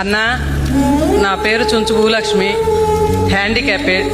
అన్న నా పేరు చుంచు భూలక్ష్మి. హ్యాండిక్యాపెడ్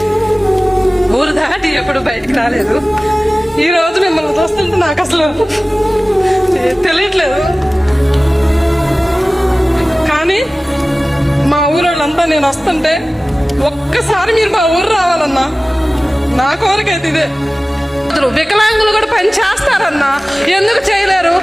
ఊరు దాటి ఎప్పుడు బయటికి రాలేదు. ఈరోజు మిమ్మల్ని చూస్తుంటే నాకు అసలు తెలియట్లేదు. కానీ మా ఊరోళ్ళంతా నేను వస్తుంటే ఒక్కసారి మీరు మా ఊరు రావాలన్నా నా కోరికైతే ఇదే. వికలాంగులు కూడా పని చేస్తారన్నా. ఎందుకు చేయలేరు?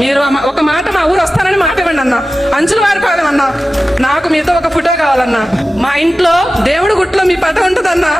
మీరు ఒక మాట మా ఊరు వస్తానని మాట ఇవ్వండి అన్న. అంచుల వారిపాలెం అన్నా నాకు మీతో ఒక ఫోటో కావాలన్నా. మా ఇంట్లో దేవుడి గుట్లో మీ పట ఉంటుందన్నా.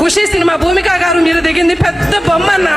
ఖుషి సినిమా భూమిక గారు మీరు దిగింది పెద్ద బొమ్మ అన్న.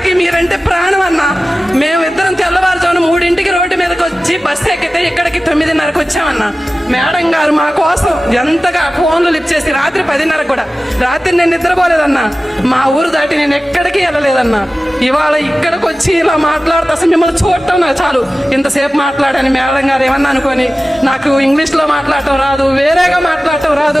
ఇక్కడికి తొమ్మిదిన్నరకు వచ్చామన్న. మేడం గారు మా కోసం ఎంతగా ఫోన్లు లిఫ్ట్ చేసి రాత్రి పదిన్నరకు కూడా. రాత్రి నేను నిద్రపోలేదన్నా. మా ఊరు దాటి నేను ఎక్కడికి వెళ్ళలేదన్నా. ఇవాళ ఇక్కడికి వచ్చి ఇలా మాట్లాడుతూ అసలు మిమ్మల్ని చూడటం నాకు చాలు. ఇంతసేపు మాట్లాడని మేడం గారు ఏమన్నా అనుకొని. నాకు ఇంగ్లీష్లో మాట్లాడటం రాదు వేరేగా మాట్లాడటం రాదు.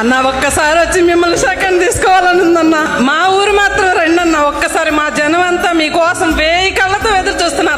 అన్న ఒక్కసారి వచ్చి మిమ్మల్ని సెకండ్ తీసుకోవాలని ఉందన్న. మా ఊరు మాత్రం రండి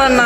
сторона.